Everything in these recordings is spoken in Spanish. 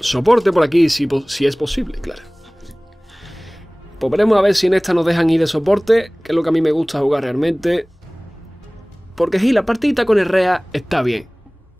Soporte por aquí si, es posible, claro. Pues veremos a ver si en esta nos dejan ir de soporte, que es lo que a mí me gusta jugar realmente. Porque sí, la partida con Herrea está bien.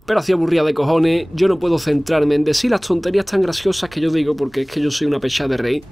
Pero así aburrida de cojones, yo no puedo centrarme en decir las tonterías tan graciosas que yo digo, porque es que yo soy una pechada de rey.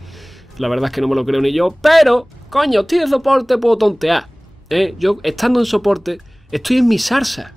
La verdad es que no me lo creo ni yo, pero, coño, estoy de soporte, puedo tontear. ¿eh? Yo, estando en soporte, estoy en mi salsa.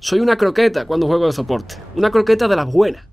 Soy una croqueta cuando juego de soporte. Una croqueta de las buenas.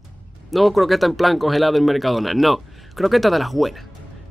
No croqueta en plan congelada en Mercadona, no. Croqueta de las buenas.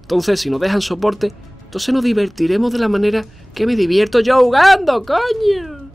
Entonces, si nos dejan soporte, entonces nos divertiremos de la manera que me divierto yo jugando, coño.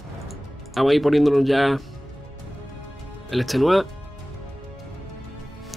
Vamos a ir poniéndonos ya el extenuar.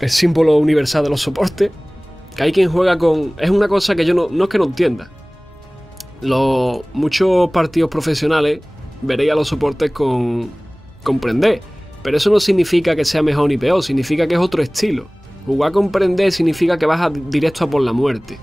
El símbolo universal de los soportes. Que hay quien juega con... Es una cosa que yo no, no es que no entienda. Los, muchos partidos profesionales veréis a los soportes con, comprender. Pero eso no significa que sea mejor ni peor, significa que es otro estilo. Jugar a comprender significa que vas directo a por la muerte.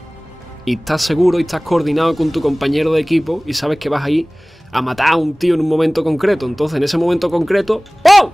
Y estás seguro y estás coordinado con tu compañero de equipo y sabes que vas a ir a matar a un tío en un momento concreto. Entonces, en ese momento concreto, ¡pum!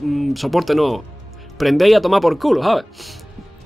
Mm, soporte no. Prendéis a tomar por culo, ¿sabes?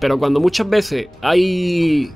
Pero cuando muchas veces hay.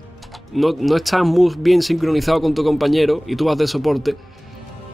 No, no estás muy bien sincronizado con tu compañero y tú vas de soporte,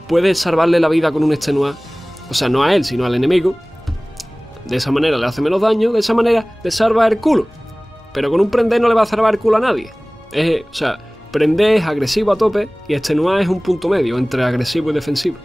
puedes salvarle la vida con un extenuar. O sea, no a él, sino al enemigo. De esa manera le hace menos daño, de esa manera te salva el culo. Pero con un prender no le va a salvar el culo a nadie. O sea, prender es agresivo a tope y extenuar es un punto medio entre agresivo y defensivo.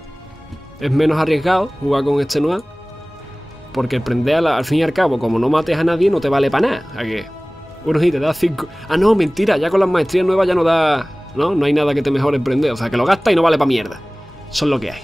Es menos arriesgado jugar con extenuar. Porque el prender al, fin y al cabo, como no mates a nadie, no te vale para nada. ¿A qué? Bueno, sí, te da 5. Ah, no, mentira, ya con las maestrías nuevas ya no da. No, no hay nada que te mejore el prender. O sea, que lo gasta y no vale para mierda. Son lo que hay.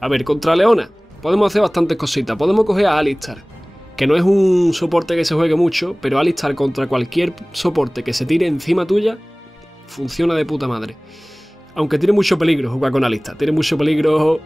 A ver, contra Leona, podemos hacer bastantes cositas. Podemos coger a Alistar, que no es un soporte que se juegue mucho, pero Alistar contra cualquier soporte que se tire encima tuya, funciona de puta madre. Aunque tiene mucho peligro jugar con Alistar. Tiene mucho peligro.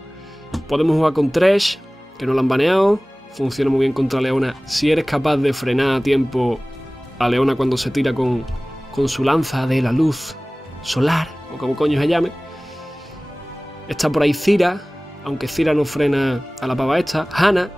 Podemos jugar con Trash, que no lo han baneado. Funciona muy bien contra Leona. Si eres capaz de frenar a tiempo a Leona cuando se tira con, con su lanza de la luz solar, o como coño se llame. Está por ahí Cira, aunque Cira no frena a la pava esta. Hanna.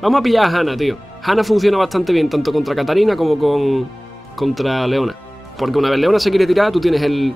Vamos a pillar a Hanna, tío. Hanna funciona bastante bien, tanto contra Katarina como con, contra Leona. Porque una vez Leona se quiere tirar, tú tienes el,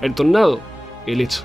el tornado y listo.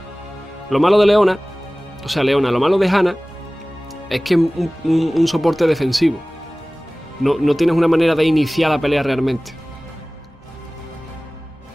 Lo malo de Leona, o sea, Leona, lo malo de Hanna es que es un, soporte defensivo. No, no tienes una manera de iniciar la pelea realmente.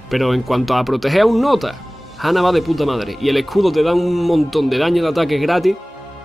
Pero en cuanto a proteger a un nota, Hanna va de puta madre. Y el escudo te da un montón de daño de ataque gratis.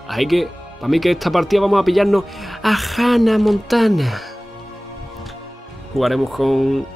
Así que, para mí que esta partida vamos a pillarnos a Hanna Montana. Jugaremos con...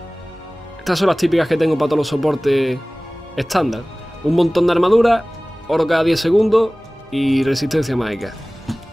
Estas son las típicas que tengo para todos los soportes estándar. Un montón de armadura, oro cada 10 segundos y resistencia mágica.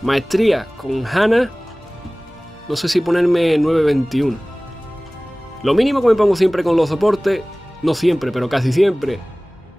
Maestría con Hanna. No sé si ponerme 921. Lo mínimo que me pongo siempre con los soportes, no siempre, pero casi siempre,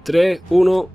3, 1,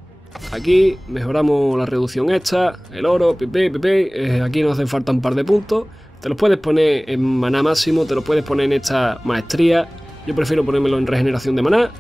aquí mejoramos la reducción esta, el oro, pipi, pipi, eh, aquí nos hacen falta un par de puntos, te los puedes poner en maná máximo, te los puedes poner en esta maestría, yo prefiero ponérmelo en regeneración de maná,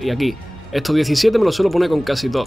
y aquí, estos 17 me los suelo poner con casi todo.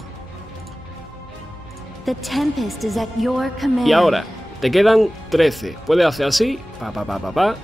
Y ahora, te quedan 13, puedes hacer así, pa pa pa pa pa,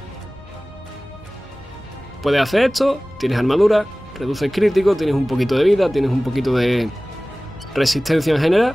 puedes hacer esto, tienes armadura, reduces crítico, tienes un poquito de vida, tienes un poquito de resistencia en general.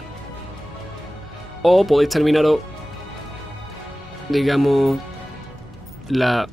O podéis terminaros, digamos, la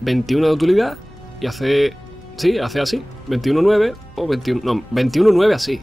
21 de utilidad y hacer, sí, hacer así, 21-9 o 21, no, 21-9 así.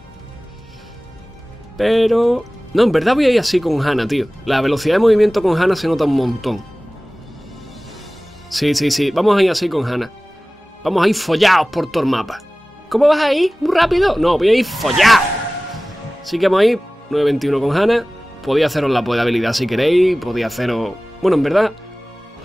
Pero, no, en verdad voy a ir así con Hannah, tío. La velocidad de movimiento con Hannah se nota un montón. Sí, sí, sí, vamos a ir así con Hannah. Vamos a ir follados por todo el mapa. ¿Cómo vas a ir? ¿Muy rápido? No, voy a ir follado. Así que vamos a ir 9.21 con Hanna. Podía haceros la habilidad si queréis. Podía haceros... Bueno, en verdad,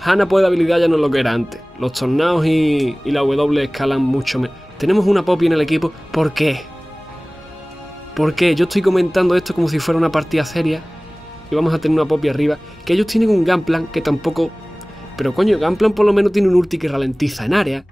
Hanna habilidad ya no es lo que era antes. Los tornados y, la W escalan mucho menos. Tenemos una Poppy en el equipo. ¿Por qué? ¿Por qué? Yo estoy comentando esto como si fuera una partida seria. Y vamos a tener una Poppy arriba. Que ellos tienen un Gunplan que tampoco... Pero coño, Gunplan por lo menos tiene un ulti que ralentiza en área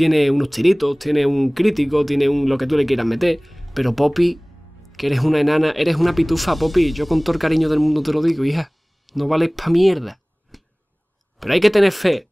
tiene unos tiritos, tiene un crítico, tiene un lo que tú le quieras meter, pero Poppy, Que eres una enana, eres una pitufa, Poppy. Yo con todo el cariño del mundo te lo digo, hija. No vales pa' mierda. Pero hay que tener fe.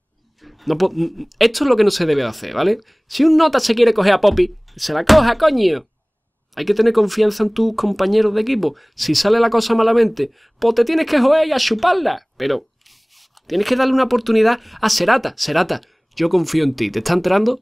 Esto es lo que no se debe hacer, ¿vale? Si un nota se quiere coger a Poppy, se la coja, coño. Hay que tener confianza en tus compañeros de equipo. Si sale la cosa malamente, pues te tienes que joder y a chuparla. Pero tienes que darle una oportunidad a Serata. Serata, yo confío en ti. ¿Te está enterando?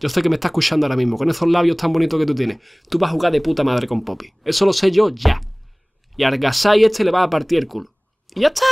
Yo sé que me está escuchando ahora mismo, con esos labios tan bonitos que tú tienes. Tú vas a jugar de puta madre con Poppy. Eso lo sé yo ya. Y Argasai este le va a partir el culo. ¡Y ya está!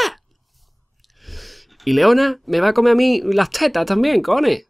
Y Leona me va a comer a mí las tetas también, cojones.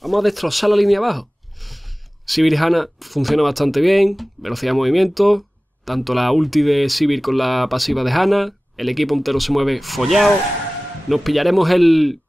Vamos a destrozar la línea abajo. Sivir Hanna funciona bastante bien, velocidad de movimiento, tanto la ulti de Sivir con la pasiva de Hanna, el equipo entero se mueve follado, nos pillaremos el...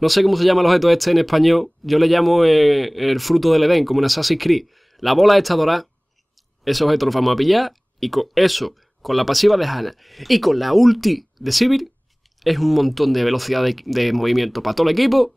no sé cómo se llama el objeto este en español, yo le llamo eh, el fruto del Edén, como en Assassin's Creed. La bola esta dorada, ese objeto lo vamos a pillar, y con eso, con la pasiva de Hanna y con la ulti de Sivir, es un montón de velocidad de, movimiento para todo el equipo,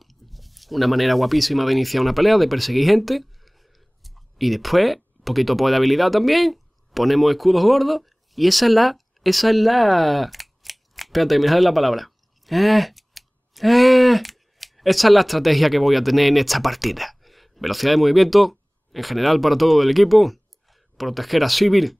una manera guapísima de iniciar una pelea, de perseguir gente, y después, poquito de habilidad también. Ponemos escudos gordos. Y esa es la... Esa es la... Espérate, me la palabra. Eh, eh. Esa es la estrategia que voy a tener en esta partida. Velocidad de movimiento, en general para todo el equipo. Proteger a Sivir.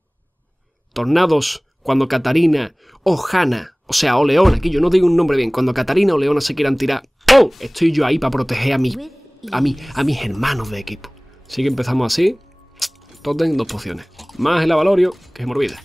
Tornados cuando Katarina o Hanna, o sea, o Leona, aquí yo no digo un nombre bien, cuando Katarina o Leona se quieran tirar, ¡oh! Estoy yo ahí para proteger a, mi, a, mí, a mis hermanos de equipo. Así que empezamos así. Totem, dos pociones. Más el avalorio, que es morbida.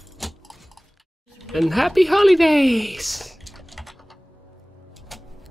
And Happy Holidays.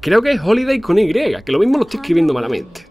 Creo que es Holiday con Y, que lo mismo lo estoy escribiendo malamente.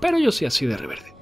Pero yo soy así de reverde.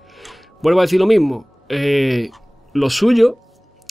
Vuelvo a decir lo mismo. Eh, lo suyo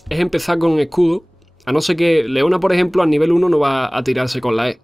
es empezar con escudo. A no ser que Leona, por ejemplo, al nivel 1 no va a tirarse con la E.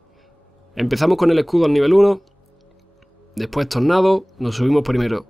Empezamos con el escudo al nivel 1. Después tornado. Nos subimos primero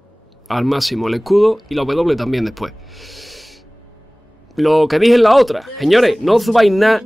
al máximo el escudo y la W también después. Lo que dije en la otra, señores, no os subáis nada,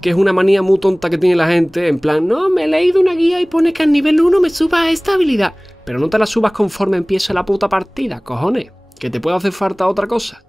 que es una manía muy tonta que tiene la gente, en plan, no, me he leído una guía y pone que al nivel 1 me suba esta habilidad. Pero no te la subas conforme empiece la puta partida, cojones, que te puede hacer falta otra cosa.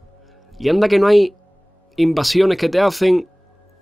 Y anda que no hay invasiones que te hacen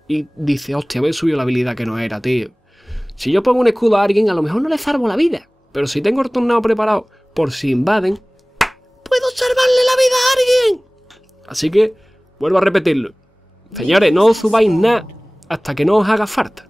y dice, hostia, me he subido la habilidad que no era, tío. Si yo pongo un escudo a alguien, a lo mejor no le salvo la vida. Pero si tengo el tornado preparado por si invaden, puedo salvarle la vida a alguien. Así que, vuelvo a repetirlo. Señores, no os subáis nada hasta que no os haga falta.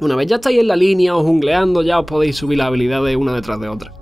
Una vez ya estáis en la línea o jungleando, ya os podéis subir las habilidades una detrás de otra.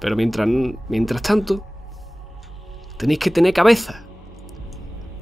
Pero mientras, mientras tanto, tenéis que tener cabeza.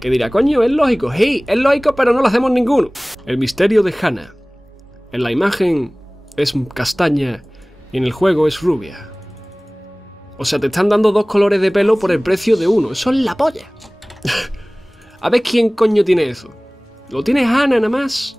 Que dirá, coño, es lógico. Sí, es lógico, pero no lo hacemos ninguno. El misterio de Hannah. En la imagen es castaña y en el juego es rubia. O sea, te están dando dos colores de pelo por el precio de uno. Eso es la polla. A ver quién coño tiene eso. Lo tiene Hannah nada más.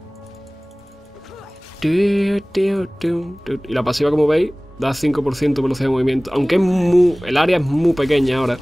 Y la pasiva, como veis, da 5% velocidad de movimiento. Aunque es muy, el área es muy pequeña ahora.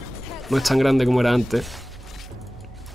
No es tan grande como era antes.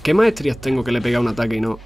¿Qué maestrías tengo que le pega un ataque y no?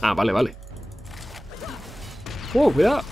Ah, vale, vale. ¡Oh, cuidado!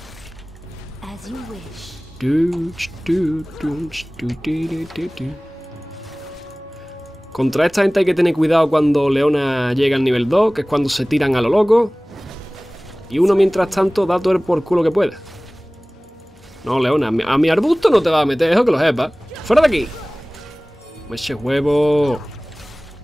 Contra esta gente hay que tener cuidado cuando Leona llega al nivel 2, que es cuando se tiran a lo loco. Y uno mientras tanto da todo el por culo que pueda. No, Leona, a mi, arbusto no te va a meter, eso que lo sepas. ¡Fuera de aquí! Meche huevo.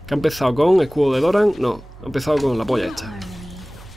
¿Qué ha empezado con? ¿Escudo de Doran? No, ha empezado con la polla esta.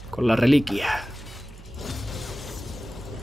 Con la reliquia.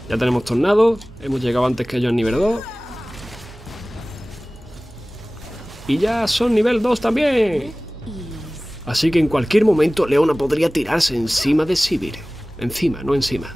Ya tenemos tornado. Hemos llegado antes que ellos al nivel 2. Y ya son nivel 2 también. Así que en cualquier momento Leona podría tirarse encima de Sivir. Encima, no encima.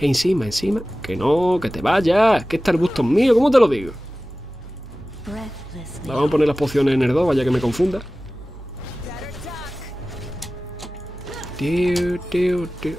Encima, encima. Que no, que te vayas. Que este arbusto es mío, ¿cómo te lo digo? vamos a poner las pociones en el 2, vaya que me confunda.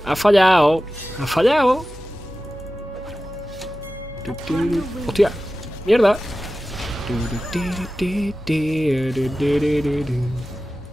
Ha fallado. Ha fallado. ¡Hostia! ¡Mierda!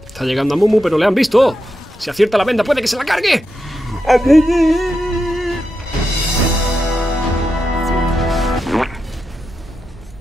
Está llegando a Mumu, pero le han visto. Si acierta la venda, puede que se la cargue.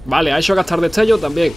Vale, ha hecho gastar destello también.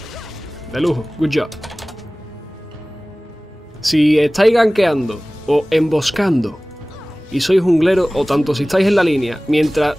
De lujo, good job. Si estáis gankeando o emboscando y sois junglero, o tanto si estáis en la línea, mientras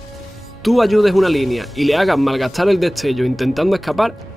tú ayudes una línea y le hagas malgastar el destello intentando escapar,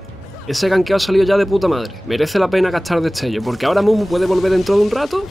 ese ganqueo ha salido ya de puta madre. Merece la pena gastar destello, porque ahora Mumu puede volver dentro de un rato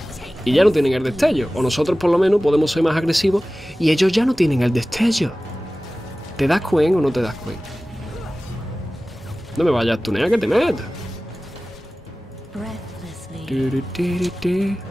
y ya no tienen el destello. O nosotros por lo menos podemos ser más agresivos y ellos ya no tienen el destello. ¿Te das cuenta o no te das cuenta? No me vayas a tunear que te metas.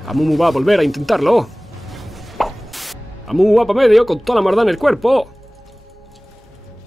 Amumu va a volver a intentarlo. Amumu va para medio con toda la maldad en el cuerpo.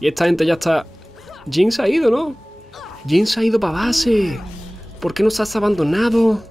Y esta gente ya está... Jinx ha ido, ¿no? Jinx ha ido para base. ¿Por qué nos has abandonado?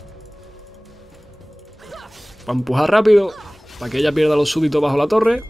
Para empujar rápido. Para que ella pierda los súbditos bajo la torre.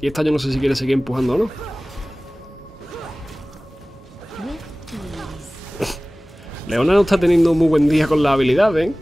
Y esta yo no sé si quiere seguir empujando o no. Leona no está teniendo un muy buen día con la habilidad, ¿eh?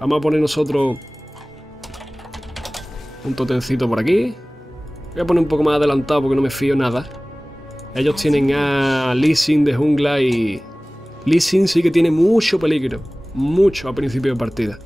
Vamos a poner nosotros un totencito por aquí. Voy a poner un poco más adelantado porque no me fío nada. Ellos tienen a Lee de jungla y... Lee sí que tiene mucho peligro. Mucho a principio de partida.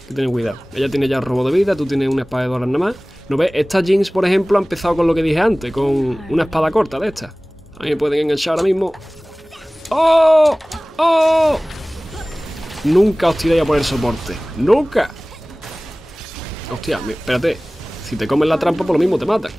Hay que tener cuidado. Ella tiene ya robo de vida, tú tienes una espada de dólares nada más. ¿No ves? Esta Jinx, por ejemplo, ha empezado con lo que dije antes, con una espada corta de esta. A mí me pueden enganchar ahora mismo. ¡Oh! ¡Oh! Nunca os tiréis a poner soporte. ¡Nunca! Hostia, espérate. Si te comen la trampa, por lo mismo te matan.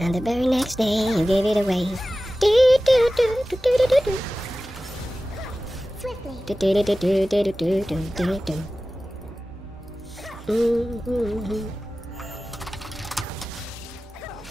And the very next day you gave it away.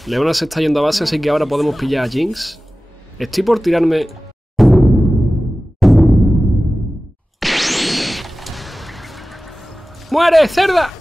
Leona se está yendo a base, así que ahora podemos pillar a Jinx. Estoy por tirarme... ¡Muere, cerda!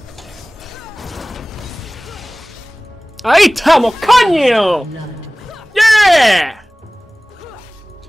¡Ahí estamos, coño! ¡Yeah!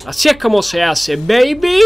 Así es como se hace, baby.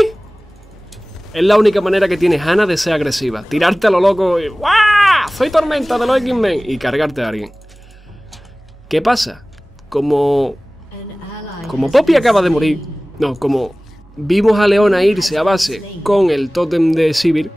Es la única manera que tienes Ana de ser agresiva. Tirarte a lo loco y ¡Wah! Soy tormenta de los X-Men y cargarte a alguien. ¿Qué pasa? Como... Como Poppy acaba de morir... No, como vimos a Leona irse a base con el tótem de Sivir,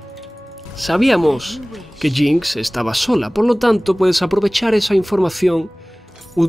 sabíamos que Jinx estaba sola, por lo tanto puedes aprovechar esa información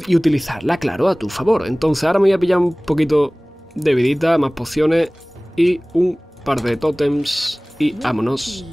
y utilizarla, claro, a tu favor. Entonces ahora me voy a pillar un poquito de vidita, más pociones y un par de tótems y vámonos.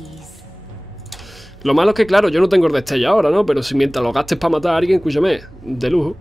Lo malo es que, claro, yo no tengo el destello ahora, ¿no? Pero si mientras lo gastes para matar a alguien, escúchame, de lujo.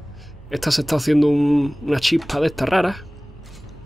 Esta se está haciendo una chispa de estas raras.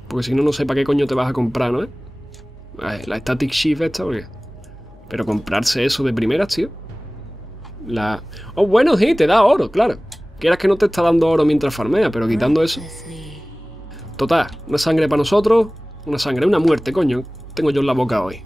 Porque si no, no sé para qué coño te vas a comprar, ¿no? La Static Shift esta, porque... Pero comprarse eso de primeras, tío. La... Oh, bueno, sí, te da oro, claro. Quieras que no te está dando oro mientras farmea, pero quitando eso... Total, una sangre para nosotros, una sangre, una muerte, coño tengo yo en la boca hoy.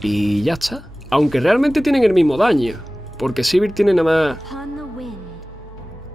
Y ya está. Aunque realmente tienen el mismo daño. Porque Sivir tiene nada más...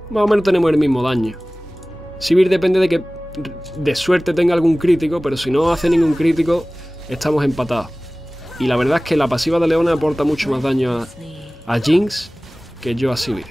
Más o menos tenemos el mismo daño. Sivir depende de que de suerte tenga algún crítico, pero si no hace ningún crítico, estamos empatados. Y la verdad es que la pasiva de Leona aporta mucho más daño a, Jinx que yo a Sivir.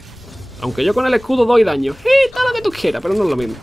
Aunque yo con el escudo doy daño. ¡Sí! Todo lo que tú quieras, pero no es lo mismo.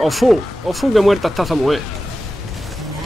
¡Ofu! ¡Ofu, qué muerta está esa!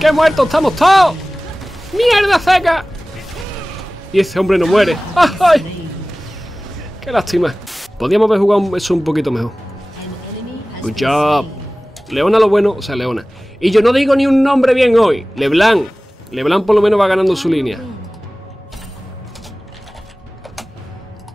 ¡Qué muertos estamos todos! ¡Mierda seca! Y ese hombre no muere. ¡Ay! ¡Qué lástima! Podríamos haber jugado eso un poquito mejor. Good job. Leona lo bueno, o sea, Leona. Y yo no digo ni un nombre bien hoy. Leblanc. Leblanc por lo menos va ganando su línea.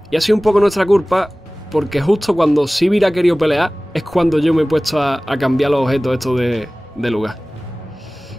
Y ha sido un poco nuestra culpa porque justo cuando Sivir ha querido pelear es cuando yo me he puesto a, cambiar los objetos estos de, lugar.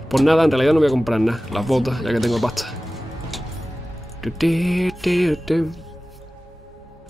Pues nada, en realidad no voy a comprar nada, las botas, ya que tengo pasta.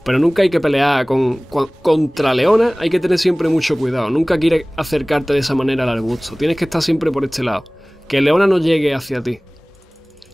Pero nunca hay que pelear con, contra Leona, hay que tener siempre mucho cuidado. Nunca quieres acercarte de esa manera al gusto. Tienes que estar siempre por este lado. Que Leona no llegue hacia ti.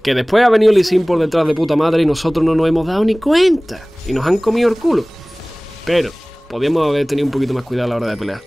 Que después ha venido Lee por detrás de puta madre y nosotros no nos hemos dado ni cuenta. Y nos han comido el culo. Pero podríamos haber tenido un poquito más cuidado a la hora de pelear.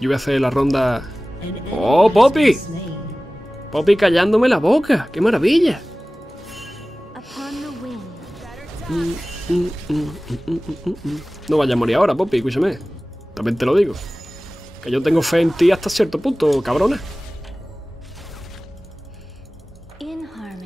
Yo voy a hacer la ronda... ¡Oh, Poppy! Poppy callándome la boca. ¡Qué maravilla! Mm, no vaya a morir ahora, Poppy, escúchame. También te lo digo. Que yo tengo fe en ti hasta cierto punto, cabrona.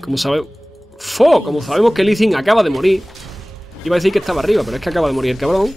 Como sabemos... ¡Fo! Como sabemos que Lee acaba de morir. Iba a decir que estaba arriba, pero es que acaba de morir el cabrón.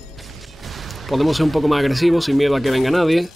Podemos ser un poco más agresivos sin miedo a que venga nadie.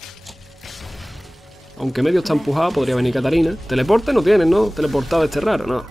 Aunque medio está empujado, podría venir Catarina. Teleporte no tienen, ¿no? Teleportado este raro, no.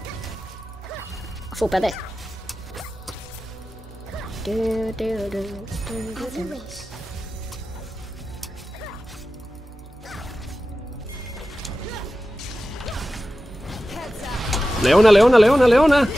Leona, leona, leona, leona.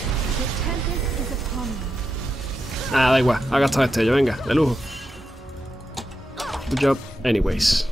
Ah, da igual. Ha gastado este yo, venga, de lujo. Good job, anyways.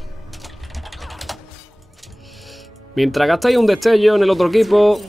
Mientras gastáis un destello en el otro equipo,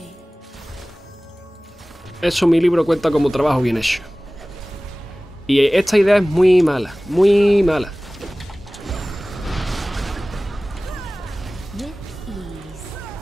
eso mi libro cuenta como trabajo bien hecho. Y esta idea es muy mala, muy mala.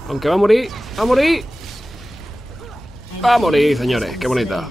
Aunque va a morir, va a morir. Va a morir, señores, qué bonita.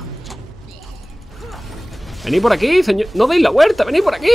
Venid por aquí, señor. No deis la vuelta, venid por aquí.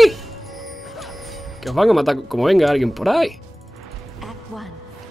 Que os van a matar como venga alguien por ahí.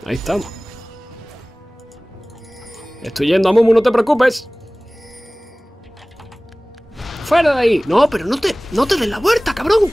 Ahí estamos. Estoy yendo, Amumu, no te preocupes. ¡Fuera de ahí! No, pero no te, no te des la vuelta, cabrón.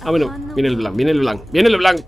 Ah, bueno, viene el blanc, viene el blanc, viene el blanc.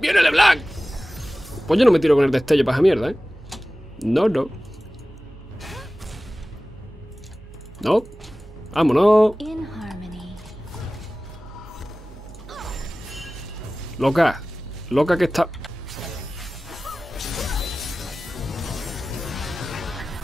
¡Viene el blanc! Pues yo no me tiro con el destello para esa mierda, ¿eh? No, no. No. Vámonos. Loca. Loca que está...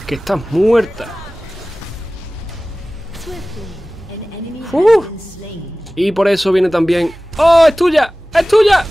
Que estás muerta. Uh. Y por eso viene también... ¡Oh, es tuya! ¡Es tuya!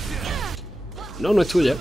No, no es tuya.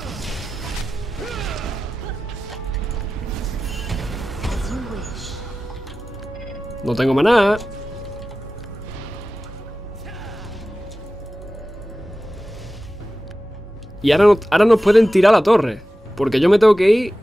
No tengo maná. Y ahora, ahora nos pueden tirar la torre. Porque yo me tengo que ir...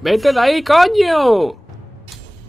¡Vete de ahí, coño!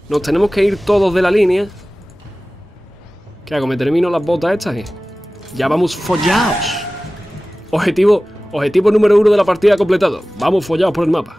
Nos tenemos que ir todos de la línea. ¿Qué hago? ¿Me termino las botas estas? Ya vamos follados. Objetivo, objetivo número uno de la partida completado. Vamos follados por el mapa.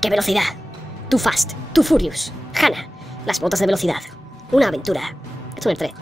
¡Qué velocidad! Too fast, too furious. Hannah, las botas de velocidad. Una aventura. Esto es el 3.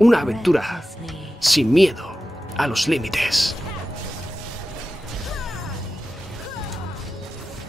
Una aventura sin miedo a los límites.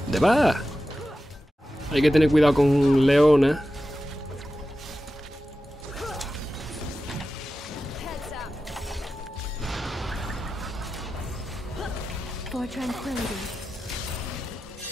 ¿De va? Hay que tener cuidado con Leona.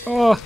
Oh.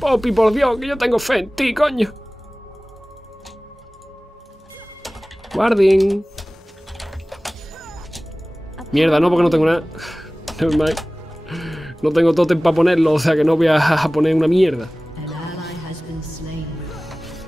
Poppy, por Dios, que yo tengo fe en ti, coño. Guarding. Mierda, no, porque no tengo nada. No tengo totem para ponerlo, o sea que no voy a poner una mierda.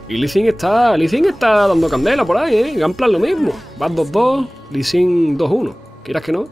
Y Lee Sin está, Lee está dando candela por ahí, ¿eh? Gamplan lo mismo. Van 2-2, Lee Sin 2-1. ¿Quieras que no?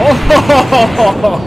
¡Oh!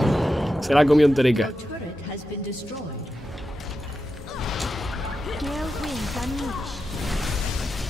Se la comió enterica.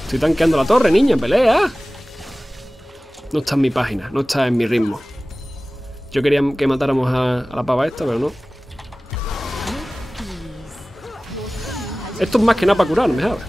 Estoy tanqueando la torre, niña, pelea. No está en mi página, no está en mi ritmo. Yo quería que matáramos a, la pava esta, pero no. Esto es más que nada para curarme, ¿sabes?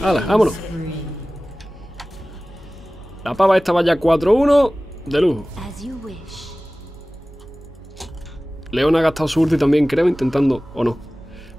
Hala, vámonos. La pava esta vaya 4-1 de lujo. León ha gastado su ulti también, creo, intentando... ¿O no?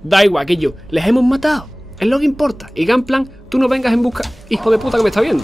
Da igual, aquello. Les hemos matado. Es lo que importa. Y Gunplan, tú no vengas en busca... Hijo de puta que me está viendo.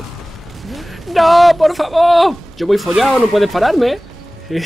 ¡No, por favor! Yo voy follado, no puedes pararme.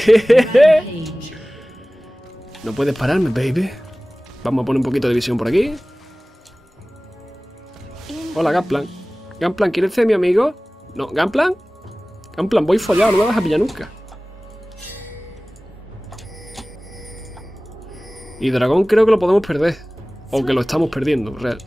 no puedes pararme, baby. Vamos a poner un poquito de visión por aquí. Hola, Gunplan. Gunplan, ¿quieres ser mi amigo? No, Gunplan. Gunplan, voy follado, no me vas a pillar nunca. Y dragón creo que lo podemos perder. O que lo estamos perdiendo, real.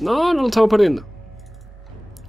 No, no lo estamos perdiendo.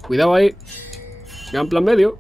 Cuidado ahí. Gunplan medio.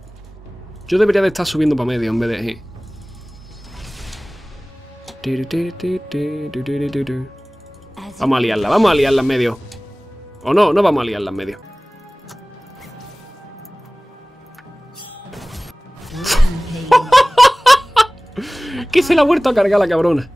Yo debería de estar subiendo para medio en vez de ahí. Vamos a liarla, vamos a liarla en medio. O no, no vamos a liarla en medio. ¿Qué se la ha vuelto a cargar la cabrona?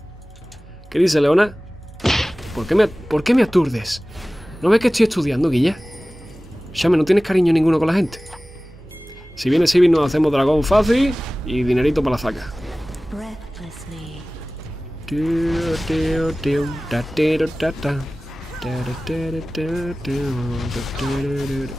¿Qué dice Leona? ¿Por qué me, ¿por qué me aturdes? ¿No ves que estoy estudiando, Guilla? Shame, no tienes cariño ninguno con la gente. Si viene Sivir nos hacemos dragón fácil y dinerito para la breathlessly.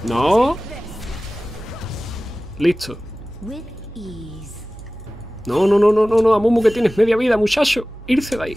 No. Listo. No, no, no, no, no, no, Amumu que tienes media vida, muchacho. Irse de ahí.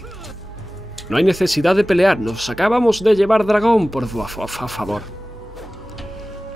No hay necesidad de pelear, nos acabamos de llevar dragón, por fa- fa- fa- favor.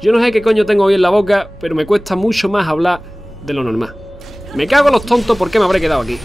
Yo no sé qué coño tengo hoy en la boca, pero me cuesta mucho más hablar de lo normal. Me cago en los tontos, ¿por qué me habré quedado aquí?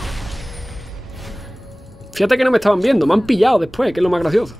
Fíjate que no me estaban viendo, me han pillado después, que es lo más gracioso.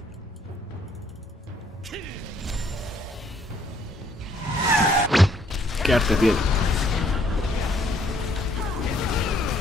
Qué arte tiene.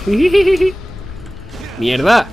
¡Mierda!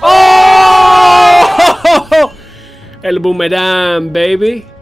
¡Oh! El boomerang, baby.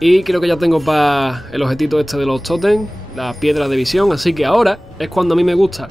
Y creo que ya tengo para el objetito este de los totems, las piedras de visión, así que ahora es cuando a mí me gusta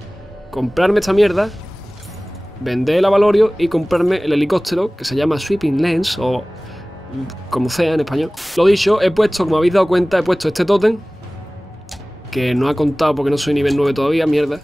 comprarme esta mierda, vender el avalorio y comprarme el helicóptero que se llama Sweeping Lens o como sea en español. Lo dicho, he puesto, como habéis dado cuenta, he puesto este tótem que no ha contado porque no soy nivel 9 todavía, mierda.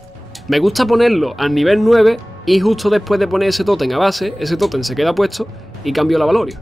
Me gusta ponerlo al nivel 9 y justo después de poner ese tótem a base, ese tótem se queda puesto y cambio el avalorio.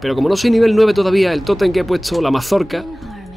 Pero como no soy nivel 9 todavía, el tótem que he puesto, la mazorca,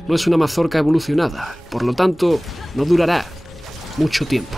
no es una mazorca evolucionada. Por lo tanto, no durará mucho tiempo.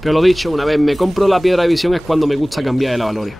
Pero lo dicho, una vez me compro la piedra de visión es cuando me gusta cambiar el avalorio.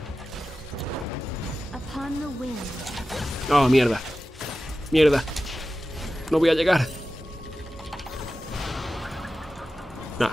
Oh, mierda. Mierda. No voy a llegar. Nah.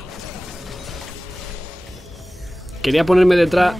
Quería ponerme detrás.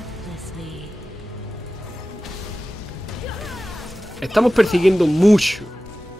Estamos persiguiendo mucho.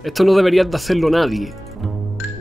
Esto no debería de hacerlo nadie.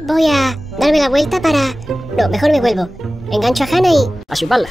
Voy a darme la vuelta para... No, mejor me vuelvo. Engancho a Hannah y... A chuparla.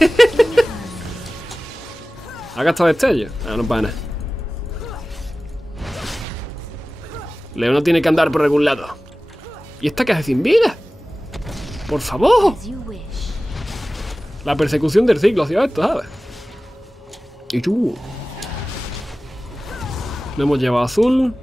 ¿Ha gastado destello? Ah, no para nada. Leona tiene que andar por algún lado. ¿Y esta hace sin vida? ¡Por favor! La persecución del ciclo hacia esto, ¿sabes? Y tú. Lo hemos llevado azul.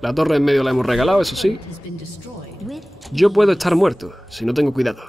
La torre en medio la hemos regalado, eso sí. Yo puedo estar muerto, si no tengo cuidado.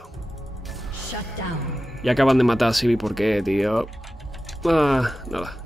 Y acaban de matar a Sibi, ¿por qué, tío? Ah, nada.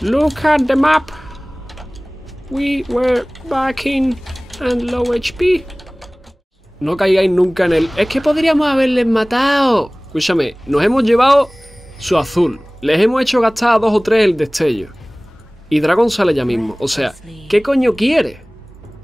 Look at the map. We were backing and low HP. No caigáis nunca en el... Es que podríamos haberles matado. Escúchame, nos hemos llevado su azul. Les hemos hecho gastar a dos o tres el destello. Y Dragon sale ya mismo. O sea, ¿qué coño quiere?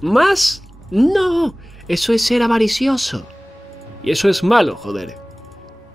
¿Más? No. Eso es ser avaricioso. Y eso es malo, joder.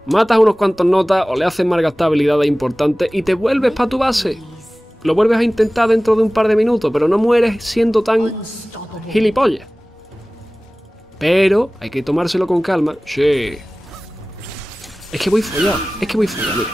Matas unos cuantos notas o le haces malgastar habilidades importantes y te vuelves para tu base. Lo vuelves a intentar dentro de un par de minutos, pero no mueres siendo tan gilipollas. Pero hay que tomárselo con calma. Sí. Es que voy follado. Es que voy follado, mira.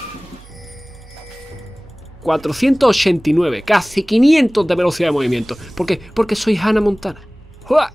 489, casi 500 de velocidad de movimiento. ¿Por qué? Porque soy Hannah Montana. ¡Jua!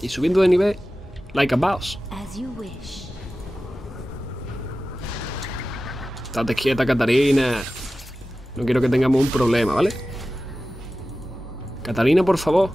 Y subiendo de nivel, like a boss. Estate quieta, Catarina. No quiero que tengamos un problema, ¿vale? Catarina, por favor.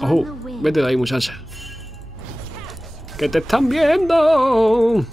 Ojo, vete de ahí, muchacha. ¡Que te están viendo!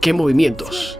¡Qué movimientos!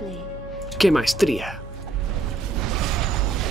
¡Qué maestría!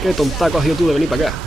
¡Qué tontaco has sido tú de venir para acá!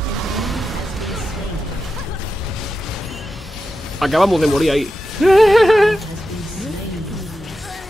Acabamos de morir ahí.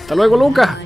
¡Hasta luego, Lucas!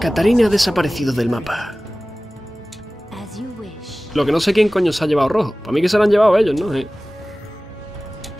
Catarina ha desaparecido del mapa. Lo que no sé quién coño se ha llevado rojo. Para mí que se lo han llevado ellos, ¿no? Eh.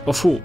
Ofu.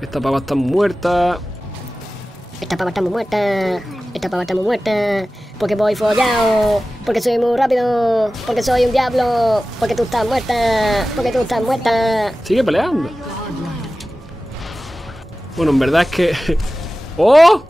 Esta pava está muerta. Esta pava está muy muerta. Esta pava está muy muerta. Porque voy follado. Porque soy muy rápido. Porque soy un diablo. Porque tú estás muerta. Porque tú estás muerta. Sigue peleando. Bueno, en verdad es que... ¡Oh!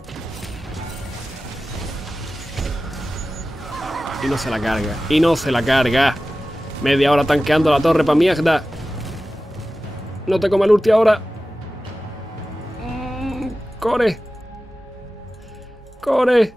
Y no se la carga. Y no se la carga. Media hora tanqueando la torre pa' mierda. No te come el ulti ahora. Mm, Core. Core.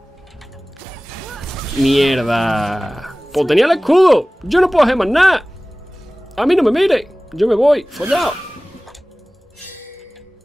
Mierda. Pues tenía el escudo. Yo no puedo hacer más nada. A mí no me mire. Yo me voy. Follado.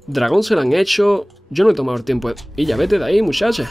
Dragón se lo han hecho. Yo no he tomado el tiempo. Y ya vete de ahí, muchacha.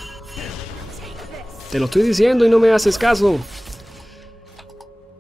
Te lo estoy diciendo y no me haces caso.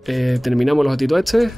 Eh, terminamos los objetivo este.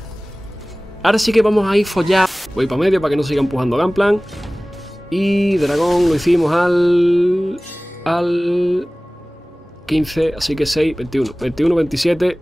Ahora sí que vamos a ir follar. Voy para medio para que no siga empujando Gunplan. Y dragón lo hicimos al... Al... 15, así que 6, 21. 21, 27.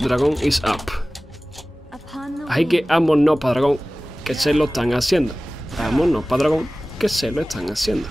Dragón is up. Así que vámonos para dragón, que se lo están haciendo. Vámonos para dragón, que se lo están haciendo.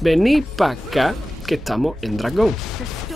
Venid para acá, que estamos en dragón.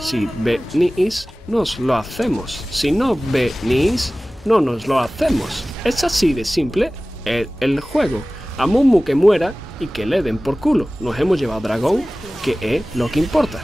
Si venís, nos lo hacemos. Si no venís, no nos lo hacemos. Es así de simple el, juego. A Mumu que muera y que le den por culo. Nos hemos llevado dragón, que es lo que importa.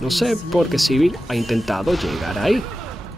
No sé por qué Civil ha intentado llegar ahí.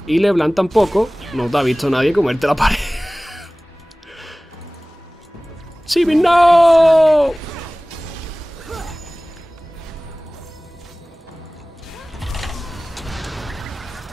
Y Leblanc tampoco nos ha visto nadie comerte la pared. ¡Civil, no!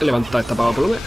He levantado esta pava por lo menos.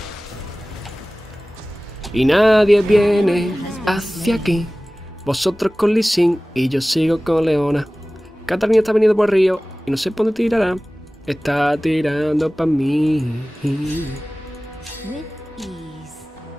Y nadie viene hacia aquí. Vosotros con Lee Sin y yo sigo con Leona. Catalina está veniendo por el río y no sé por dónde tirará. Está tirando para mí.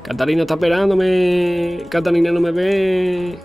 Catalina está esperándome. Catalina no me ve.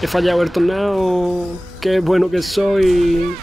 He fallado el tornado. Qué bueno que soy.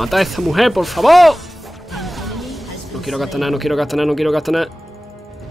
Mata a esta mujer, por favor. No quiero gastar nada, no quiero gastar nada, no quiero gastar nada.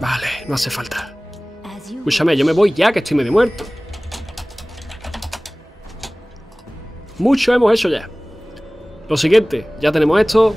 Vale, no hace falta. Escúchame, yo me voy ya, que estoy medio muerto. Mucho hemos hecho ya. Lo siguiente, ya tenemos esto.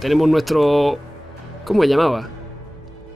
Tenemos nuestro... ¿Cómo se llamaba?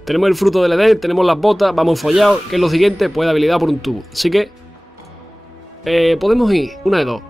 Tenemos el fruto del Edén, tenemos las botas, vamos follados. ¿Qué es lo siguiente? Pues habilidad por un tubo. Así que... eh, podemos ir, una de dos.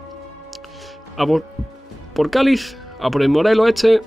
A por, por Cáliz, a por el Morelo este.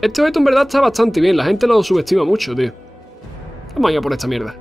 Este objeto en verdad está bastante bien, la gente lo subestima mucho, tío. Vamos a ir a por esta mierda.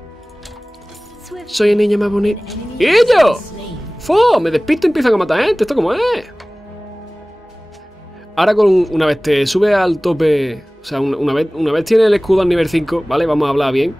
Soy el niño más bonito. ¿Y ellos? ¡Fo! Me despisto y empiezan a matar gente. ¿Esto cómo es? Ahora con una vez te sube al tope... O sea, una, una vez, una vez tiene el escudo al nivel 5, ¿vale? Vamos a hablar bien.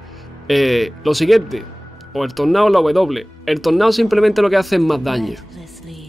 Eh, lo siguiente. O el tornado o la W. El tornado simplemente lo que hace es más daño.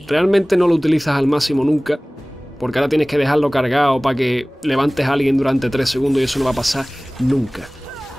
Realmente no lo utilizas al máximo nunca. Porque ahora tienes que dejarlo cargado para que levantes a alguien durante 3 segundos y eso no va a pasar nunca.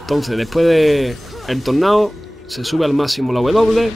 Entonces, después de el tornado, se sube al máximo la W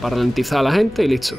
para ralentizar a la gente y listo.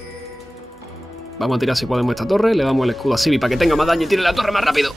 Vamos a tirar si podemos esta torre, le damos el escudo a Sibi para que tenga más daño y tire la torre más rápido.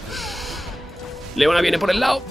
Leona viene por el lado.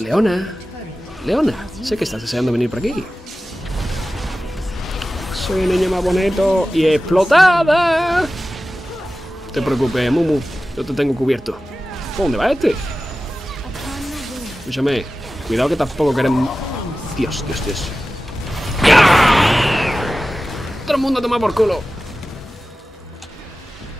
Leona. Leona. Sé que estás deseando venir por aquí. Soy el niño más bonito y explotada. No te preocupes, Mumu. Yo te tengo cubierto. ¿Por dónde va este? Escúchame. Cuidado que tampoco queremos... Dios, Dios, Dios. Todo el mundo toma por culo.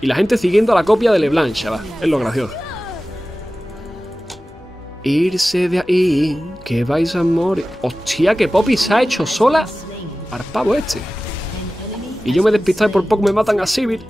Y la gente siguiendo la copia de LeBlanc, chaval. Es lo gracioso. Irse de ahí, que vais a morir. Hostia, que Poppy se ha hecho sola al pavo este. Y yo me he despistado y por poco me matan a Sivir.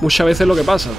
Muchas veces lo que pasa.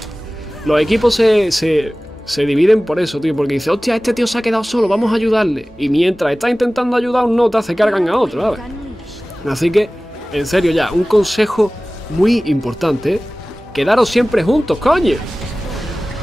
Los equipos se, se, se dividen por eso, tío. Porque dice, hostia, este tío se ha quedado solo, vamos a ayudarle. Y mientras está intentando ayudar a un nota, se cargan a otro, ¿sabes? Así que, en serio ya, un consejo muy importante. ¿eh? Quedaros siempre juntos, coño.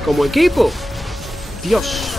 Como equipo. Dios.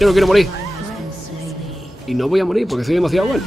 Yo no quiero morir. Y no voy a morir porque soy demasiado bueno.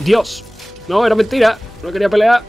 Dios. No, era mentira. No quería pelear.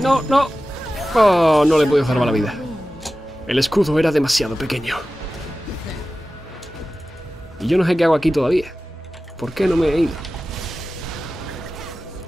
no, no. Oh, no le podido salvar la vida. El escudo era demasiado pequeño. Y yo no sé qué hago aquí todavía. ¿Por qué no me he ido?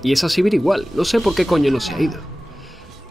Y esa Sivir igual. No sé por qué coño no se ha ido.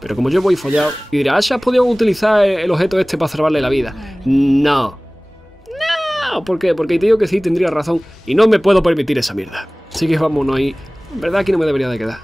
Pero como yo voy follado... Y dirá, ¿has podido utilizar el objeto este para salvarle la vida? No. No. ¿Por qué? Porque te digo que sí, tendría razón. Y no me puedo permitir esa mierda. Así que vámonos ahí. En verdad aquí no me debería de quedar.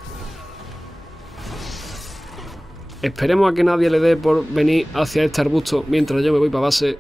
Esperemos a que nadie le dé por venir hacia este arbusto mientras yo me voy para base.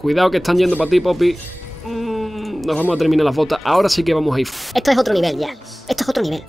Cuidado que están yendo para ti, Poppy. Mm, nos vamos a terminar las botas. Ahora sí que vamos a ir. Esto es otro nivel ya. Esto es otro nivel.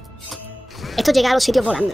Esto llega a los sitios volando.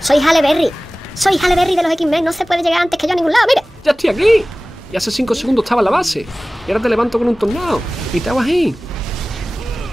Soy Halle Berry. Soy Halle Berry de los X-Men. No se puede llegar antes que yo a ningún lado. Mira. ¡Ya estoy aquí! Y hace 5 segundos estaba en la base. Y ahora te levanto con un tornado. Y te hago ahí.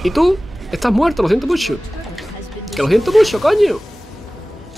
¿Y tú? Estás muerto, lo siento mucho. Que lo siento mucho, coño.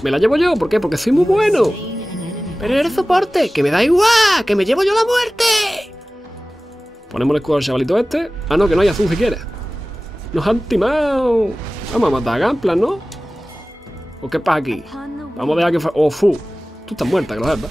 Me la llevo yo, ¿por qué? Porque soy muy bueno. Pero eres soporte, que me da igual, que me llevo yo la muerte. Ponemos el escudo al chavalito este. Ah, no, que no hay azul siquiera. Nos han timado. Vamos a matar a Gamplan, ¿no? ¿O qué pasa aquí? Vamos a dejar que... Oh, fu. Tú estás muerta, que lo sepas.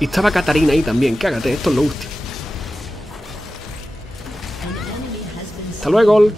Y estaba Catarina ahí también. Cágate, esto es lo último. Hasta luego.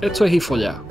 Esto es ir follado.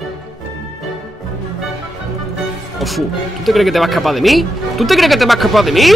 Oh, fu. ¿Tú te crees que te vas a escapar de mí? ¿Tú te crees que te vas a escapar de mí?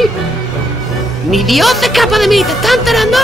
¡Ni Dios se escapa de mí! ¿Te estás enterando?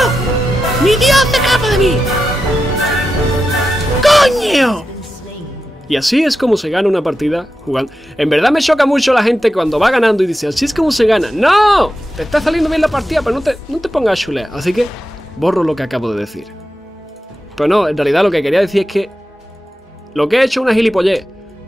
¡Ni Dios se escapa de mí! ¡Coño! Y así es como se gana una partida jugando. En verdad me choca mucho la gente cuando va ganando y dice, así es como se gana. ¡No! Te está saliendo bien la partida, pero no te, no te pongas a chulear. Así que borro lo que acabo de decir. Pero no, en realidad lo que quería decir es que lo que he hecho es una gilipollez.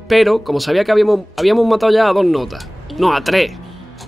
Pero, como sabía que habíamos, habíamos matado ya a dos notas. No, a tres.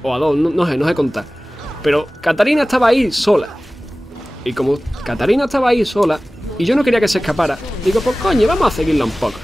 O a dos, no, sé, no sé contar. Pero Catarina estaba ahí sola. Y como Catarina estaba ahí sola, y yo no quería que se escapara, digo, pues coño, vamos a seguirla un poco.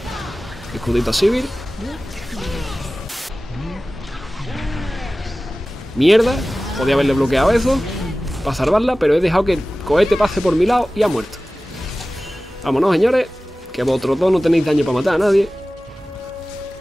Escudito a Sivir. Mierda, podía haberle bloqueado eso para salvarla, pero he dejado que el cohete pase por mi lado y ha muerto. Vámonos, señores, que vosotros dos no tenéis daño para matar a nadie.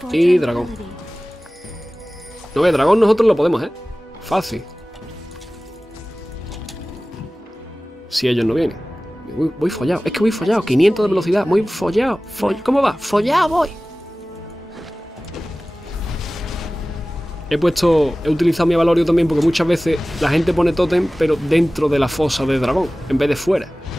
For Y dragón. No ve, dragón nosotros lo podemos, ¿eh? Fácil. Si ellos no vienen. Voy, voy follado. Es que voy follado. 500 de velocidad. Muy follado. Foll- ¿Cómo va? Follado voy. He puesto... He utilizado mi valorio también porque muchas veces la gente pone totem pero dentro de la fosa de dragón en vez de fuera.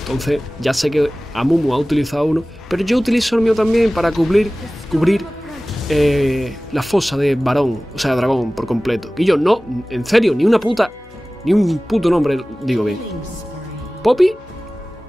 Entonces ya sé que Amumu ha utilizado uno. Pero yo utilizo el mío también para cubrir... Cubrir eh, la fosa de varón, o sea, dragón por completo. Y yo, no, en serio, ni una puta, ni un puto nombre, digo bien. ¿Poppy?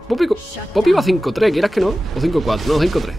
Co- Poppy va 5-3, ¿quieras que no? O 5-4, no, 5-3.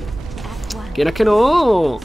¿Quieras que no?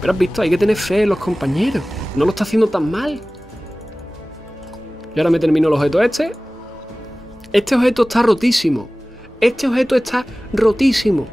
Pero has visto, hay que tener fe en los compañeros. No lo está haciendo tan mal. Y ahora me termino el objeto este. Este objeto está rotísimo. Este objeto está rotísimo.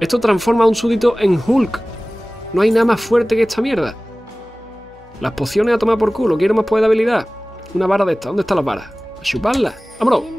Esto transforma a un súbdito en Hulk. No hay nada más fuerte que esta mierda. Las pociones a tomar por culo. Quiero más poder de habilidad. Una vara de esta. ¿Dónde están las varas? A chuparlas. ¡Vámonos!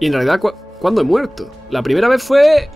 Y en realidad, ¿cu ¿cuándo he muerto? La primera vez fue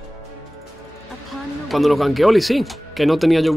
cuando nos ganqueó Lee Sin, que no tenía yo...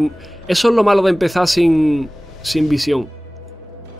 Eso es lo malo de empezar sin, sin visión.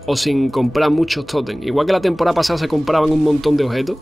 O sin comprar muchos totems. Igual que la temporada pasada se compraban un montón de objetos.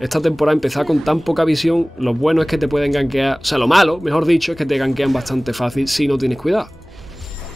Esta temporada empezar con tan poca visión, lo bueno es que te pueden gankear... O sea, lo malo, mejor dicho, es que te gankean bastante fácil si no tienes cuidado.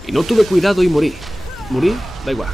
Y no tuve cuidado y morí. Morí, da igual.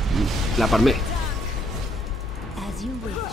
La parmé.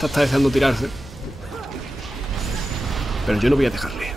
Está deseando tirarse. Pero yo no voy a dejarle.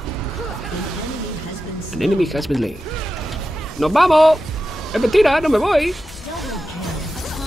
An enemy has been slain. ¡Nos vamos! ¡Es mentira! ¡No me voy!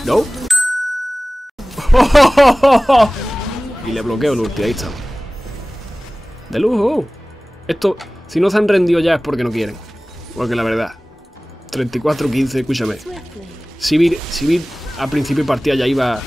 ¿No? y le bloqueo el ulti, ahí está. De lujo. Esto, si no se han rendido ya es porque no quieren. Porque la verdad. 34-15, escúchame. Sivir, Sivir a principio de partida ya iba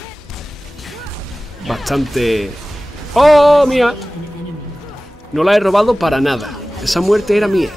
bastante... ¡Oh, mía! No la he robado para nada. Esa muerte era mía.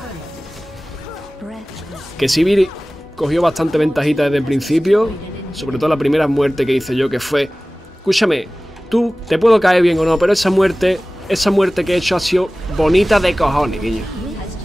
Que Sivir cogió bastante ventajita desde el principio. Sobre todo la primera muerte que hice yo, que fue... Escúchame, tú te puedo caer bien o no, pero esa muerte esa muerte que he hecho ha sido bonita de cojones, guiño.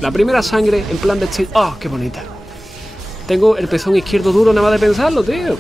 La primera sangre en plan de este... ¡Oh, qué bonita! Tengo el pezón izquierdo duro nada más de pensarlo, tío.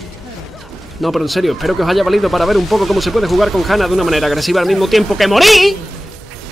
No, pero en serio, espero que os haya valido para ver un poco cómo se puede jugar con Hannah de una manera agresiva al mismo tiempo que morí.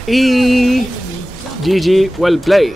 Y... GG, well played.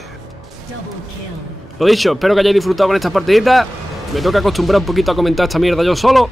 Lo dicho, espero que hayáis disfrutado con esta partidita. Me toca acostumbrar un poquito a comentar esta mierda yo solo.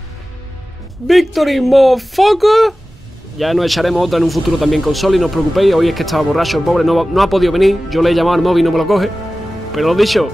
Victory, motherfucker. Ya nos echaremos otra en un futuro también con Sol y no os preocupéis. Hoy es que estaba borracho el pobre, no, no ha podido venir. Yo le he llamado al móvil y no me lo coge. Pero lo dicho,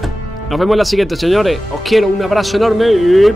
nos vemos en la siguiente, señores. Os quiero, un abrazo enorme y...